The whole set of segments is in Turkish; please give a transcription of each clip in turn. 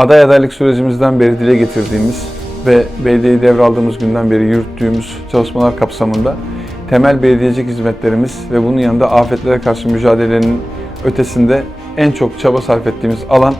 Aday adaylık sürecimizden beri dile getirdiğimiz ve belediyeyi devraldığımız günden beri yürüttüğümüz çalışmalar kapsamında temel belediyecilik hizmetlerimiz ve bunun yanında afetlere karşı mücadelenin ötesinde en çok çaba sarf ettiğimiz alan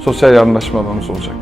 sosyal yardımlaşma alanımız olacak.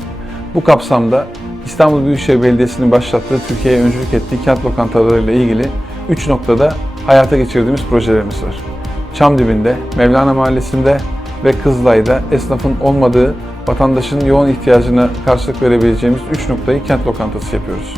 Bu kapsamda İstanbul Büyükşehir Belediyesi'nin başlattığı Türkiye'ye öncülük ettiği kent lokantalarıyla ilgili 3 noktada hayata geçirdiğimiz projelerimiz var. Çamdibi'nde, Mevlana Mahallesi'nde ve Kızılay'da esnafın olmadığı vatandaşın yoğun ihtiyacına karşılık verebileceğimiz 3 noktayı kent lokantası yapıyoruz.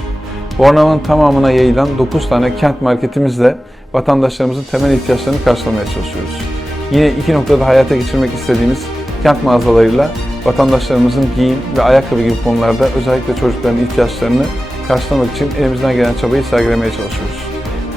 Bornova'nın tamamına yayılan 9 tane kent marketimizle vatandaşlarımızın temel ihtiyaçlarını karşılamaya çalışıyoruz. Yine iki noktada hayata geçirmek istediğimiz kent mağazalarıyla vatandaşlarımızın giyim ve ayakkabı gibi konularda özellikle çocukların ihtiyaçlarını karşılamak için elimizden gelen çabayı sergilemeye çalışıyoruz.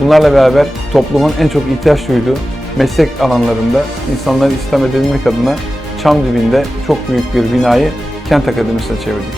Bunlarla beraber toplumun en çok ihtiyaç duyduğu meslek alanlarında insanları istihdam edebilmek adına çam dibinde çok büyük bir binayı kent akademisine çevirdik.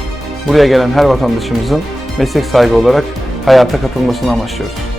Buraya gelen her vatandaşımızın meslek sahibi olarak hayata katılmasını amaçlıyoruz.